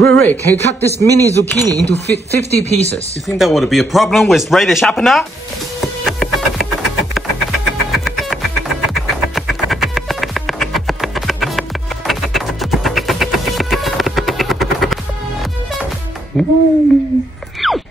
Ray Ray, can you cut this mini zucchini into 50 pieces? You think that would be a problem with Ray the sharpener?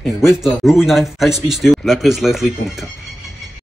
And with the Rui knife, high speed steel, lapis lazuli bunka.